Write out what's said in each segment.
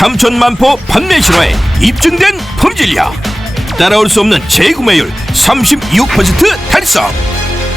3천만 포 판매 신화에 입증된 품질력 따라올 수 없는 재구매율 36% 달성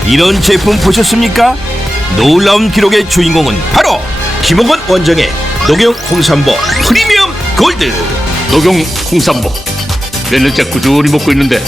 이런 제품 보셨습니까? 놀라운 기록의 주인공은 바로 김홍건 원장의 녹용 홍삼보 프리미엄 골드 녹용 홍삼보 몇 년째 꾸준히 먹고 있는데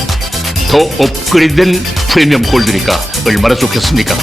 더 업그레이드된 프리미엄 골드니까 얼마나 좋겠습니까?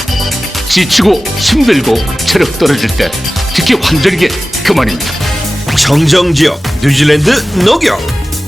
지치고 힘들고 체력 떨어질 때 특히 환절기에 그만입니다. 청정지역 뉴질랜드 녹용.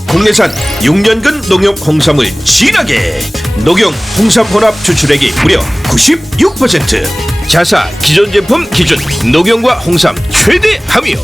국내산 6년근 농용 홍삼을 진하게 녹용 홍삼 혼합 추출액이 무려 96% 자사 기존 제품 기준 녹용과 홍삼 최대 함유.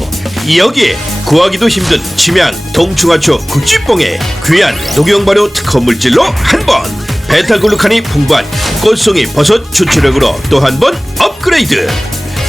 여기에 구하기도 힘든 침향 동충하초 국지뽕에 귀한 녹용 발효 특허 물질로 한 번 베타글루칸이 풍부한 꽃송이 버섯 추출액으로 또 한 번 업그레이드.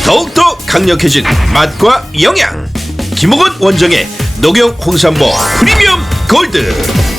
더욱더 강력해진 맛과 영양 김옥원 원정의 녹용 홍삼보 프리미엄 골드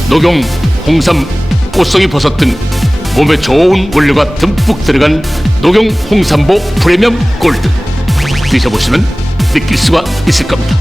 녹용, 홍삼, 꽃송이 버섯 등 몸에 좋은 원료가 듬뿍 들어간 녹용 홍삼보 프리미엄 골드 드셔보시면 느낄 수가 있을 겁니다.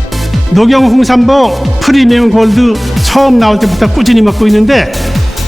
녹용 홍삼보 프리미엄 골드 처음 나올 때부터 꾸준히 먹고 있는데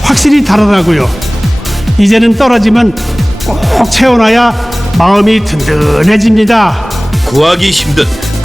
확실히 다르더라고요. 이제는 떨어지면 꼭 채워놔야 마음이 든든해집니다. 구하기 힘든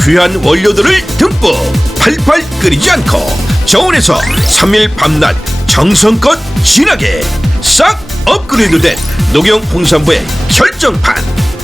귀한 원료들을 듬뿍 팔팔 끓이지 않고 저온에서 3일 밤낮 정성껏 진하게 싹 업그레이드된 녹용 홍삼보의 결정판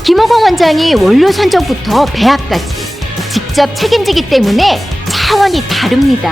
김호공 원장이 원료 선정부터 배합까지 직접 책임지기 때문에 차원이 다릅니다.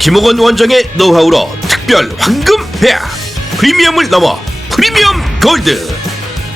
김옥원 원정의 노하우로 특별 황금 배합 프리미엄을 넘어 프리미엄 골드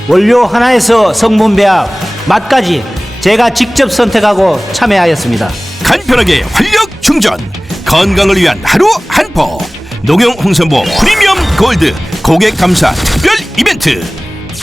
원료 하나에서 성분 배합, 맛까지 제가 직접 선택하고 참여하였습니다. 간편하게 활력 충전. 건강을 위한 하루 한포. 농용 홍삼보 프리미엄 골드 고객 감사 특별 이벤트.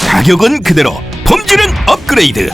가격은 그대로 품질은 업그레이드.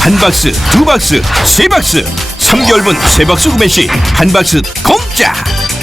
한 박스 두 박스 세 박스. 3개월분 세 박스 구매 시 한 박스 공짜.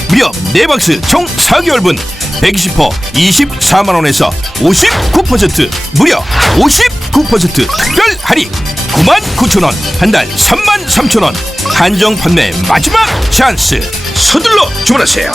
무려 네 박스 총 4개월분 120호 24만원에서 59% 무려 50% 9%별 할인. 99,000원. 한 달 33,000원. 한정 판매 마지막 찬스. 서둘러 주문하세요.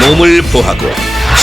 몸을 보하고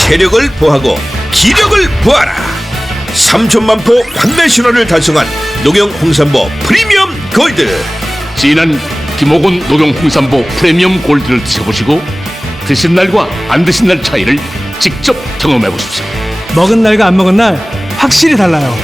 체력을 보하고 기력을 보하라. 3천만 포 판매 신호를 달성한 농영 홍삼보 프리미엄 골드. 지난 김호곤 녹용 홍삼보 프리미엄 골드를 드셔보시고 드신 날과 안 드신 날 차이를 직접 경험해 보십시오. 먹은 날과 안 먹은 날 확실히 달라요.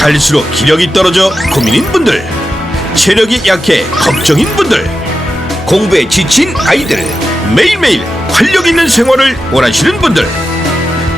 갈수록 기력이 떨어져 고민인 분들, 체력이 약해 걱정인 분들, 공부에 지친 아이들, 매일매일 활력 있는 생활을 원하시는 분들,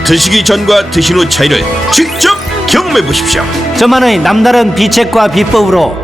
드시기 전과 드신 후 차이를 직접 경험해 보십시오. 저만의 남다른 비책과 비법으로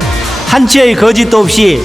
한치의 거짓도 없이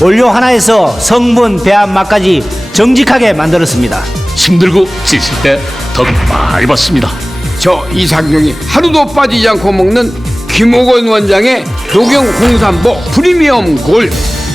원료 하나에서 성분 배합 맛까지 정직하게 만들었습니다. 힘들고 지칠 때더 많이 받습니다. 저 이상용이 하루도 빠지지 않고 먹는 김옥원 원장의 녹용 홍삼보 프리미엄 골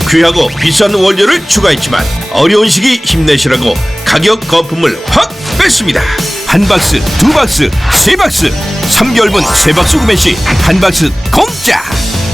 귀하고 비싼 원료를 추가했지만 어려운 시기 힘내시라고 가격 거품을 확 뺐습니다. 한 박스, 두 박스, 세 박스, 3개월분 세 박스 구매 시 한 박스 공짜.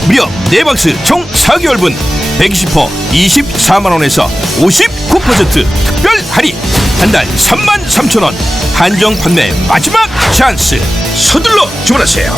무려 네 박스 총 4개월분 120호 24만 원에서 59% 특별 할인. 한달 3만 3천 원. 한정 판매 마지막 찬스. 서둘러 주문하세요.